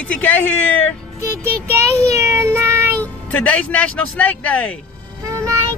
ZTK here. ZTK here tonight. Today's National Snake Day.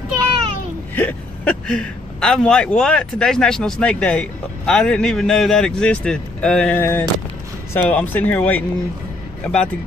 Day. I'm like, what? Today's National Snake Day. I didn't even know that existed. And so I'm sitting here waiting, about to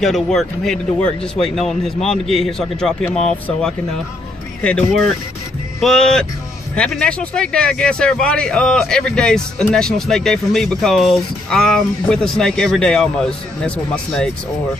go to work. I'm headed to work, just waiting on his mom to get here so I can drop him off so I can uh, head to work. But happy National Snake Day, I guess, everybody. Uh, every day's a National Snake Day for me because I'm with a snake every day almost, messing with my snakes or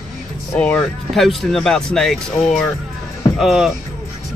or posting about snakes or uh,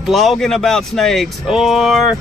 blogging about snakes or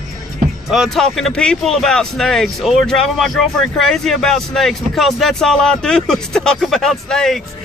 uh, talking to people about snakes or driving my girlfriend crazy about snakes because that's all I do is talk about snakes.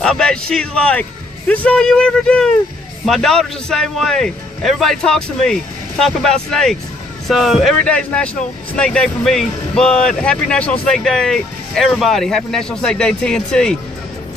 I bet she's like, this is all you ever do. My daughter's the same way. Everybody talks to me, talk about snakes. So every day is National Snake Day for me, but happy National Snake Day, everybody. Happy National Snake Day TNT,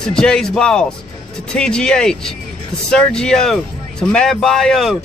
to Jay's Balls, to TGH, to Sergio, to Mad Bio,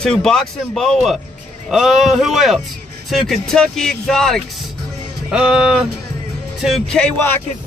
to Boxing Boa, uh, who else? To Kentucky Exotics. Uh, to KY.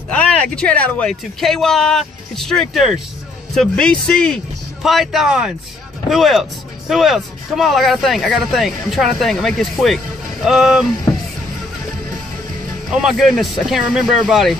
Ah, get your head out of the way. To KY Constrictors. To BC Pythons. Who else? Who else? Come on, I gotta think. I gotta think. I'm trying to think. I'll make this quick. Um. Oh my goodness, I can't remember everybody.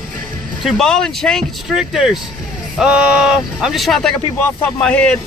To Ball and Chain Constrictors. Uh, I'm just trying to think of people off the top of my head.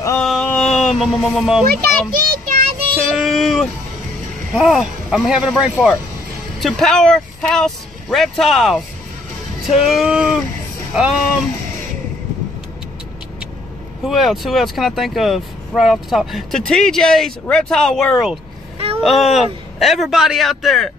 Um, um, um, um, um, um, to oh, I'm having a brain fart. To Powerhouse Reptiles. To who else? Who else can I think of right off the top? To TJ's Reptile World. Uh everybody out there.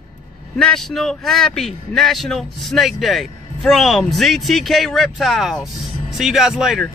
National Happy National Snake Day from ZTK Reptiles. See you guys later.